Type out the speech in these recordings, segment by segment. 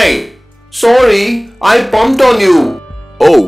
Hi. Sorry, I bumped on you. Oh,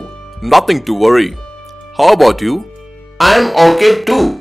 nothing to worry. How about you? I'm okay too.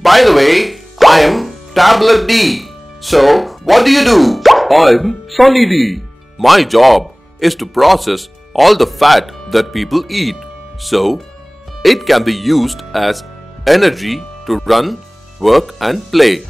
By the way, I am Tablet D. So, what do you do? I'm Sunny D. My job is to process all the fat that people eat. So, it can be used as energy to run, work and play.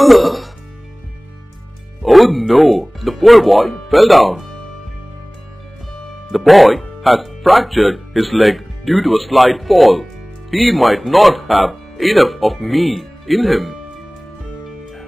Ugh. Oh no, the poor boy fell down. The boy has fractured his leg due to a slight fall. He might not have enough of me in him.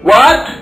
What?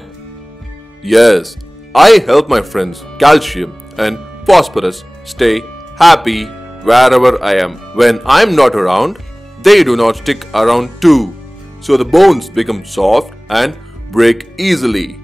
Yes, I help my friends calcium and phosphorus stay happy wherever I am. When I'm not around, they do not stick around too. So the bones become soft and break easily.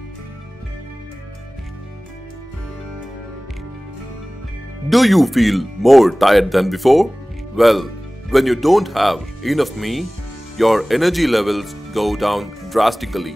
Do you feel more tired than before? Well, when you don't have enough me, your energy levels go down drastically.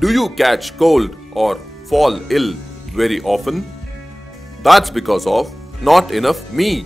Do you catch cold or fall ill very often? That's because of not enough me.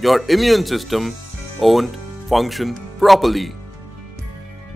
Your immune system won't function properly.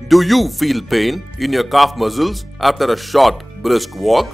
Do you feel pain in your calf muscles after a short brisk walk?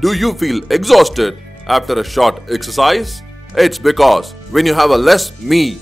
Do you feel exhausted after a short exercise? It's because when you have a less me,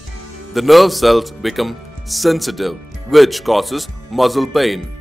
the nerve cells become sensitive, which causes muscle pain.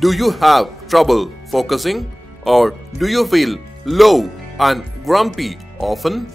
Do you have trouble focusing or do you feel low and grumpy often?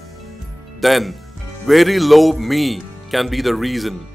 Then very low me can be the reason.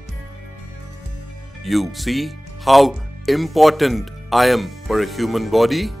You see how important I am for a human body?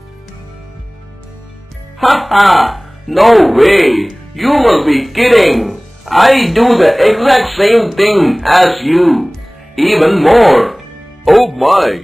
Ha ha! No way! You must be kidding! I do the exact same thing as you. Even more. Oh my!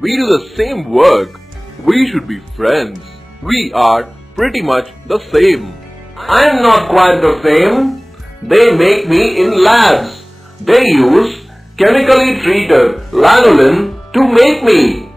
We do the same work. We should be friends. We are pretty much the same. I'm not quite the same. They make me in labs. They use chemically treated lanolin to make me.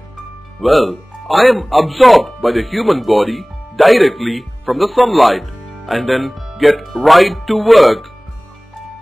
Well, I am absorbed by the human body directly from the sunlight and then get right to work.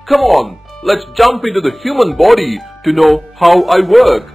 Come on, let's jump into the human body to know how I work.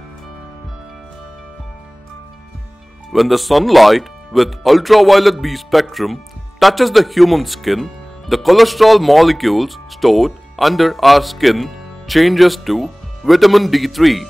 When the sunlight with ultraviolet B spectrum touches the human skin, the cholesterol molecules stored under our skin changes to vitamin D3,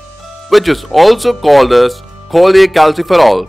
which is also called as cholecalciferol.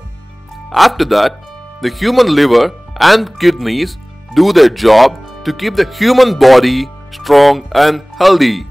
After that, the human liver and kidneys do their job to keep the human body strong and healthy.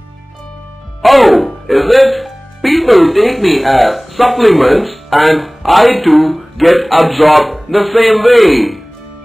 Oh, is it? People take me as supplements and I too get absorbed the same way.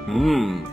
Hmm,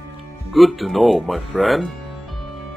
good to know, my friend.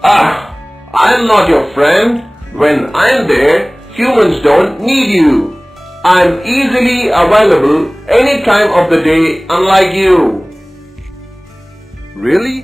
Ah, I'm not your friend. When I'm there, humans don't need you. I'm easily available any time of the day unlike you. Really?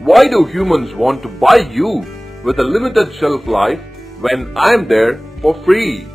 Why do humans want to buy you with a limited shelf life when I'm there for free?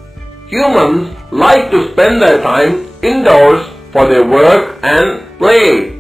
Humans like to spend their time indoors for their work and play.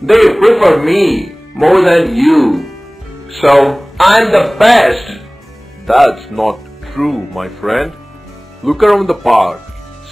They prefer me more than you. So I'm the best. That's not true, my friend. Look around the park.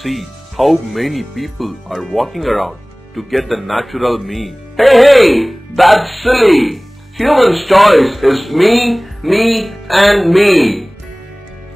See how many people are walking around to get the natural me. Hey, hey, that's silly. Human's choice is me, me, and me.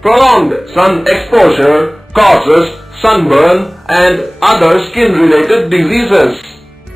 Prolonged sun exposure causes sunburn and other skin-related diseases.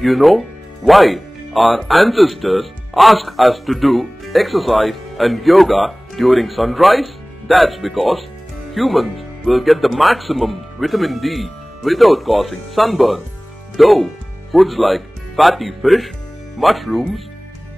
You know why our ancestors asked us to do exercise and yoga during sunrise? That's because humans will get the maximum vitamin D without causing sunburn. Though foods like fatty fish, mushrooms,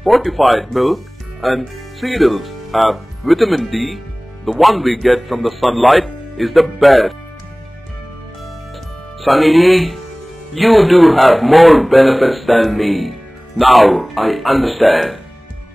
fortified milk and cereals have vitamin D, the one we get from the sunlight is the best. Sunny D, you do have more benefits than me. Now I understand.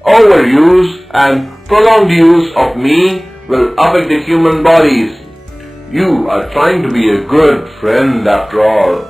Overuse and prolonged use of me will affect the human bodies. You are trying to be a good friend after all.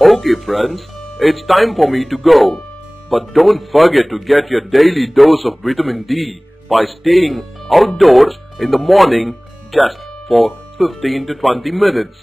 Okay, friends, it's time for me to go. But don't forget to get your daily dose of vitamin D by staying outdoors in the morning just for 15 to 20 minutes.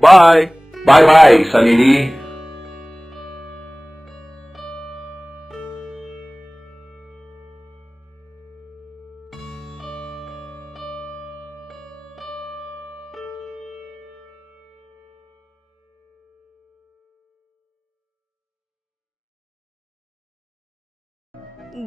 Bye. Bye bye, Sunny D.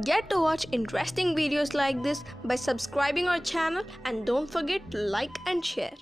Get to watch interesting videos like this by subscribing our channel and don't forget to like and share.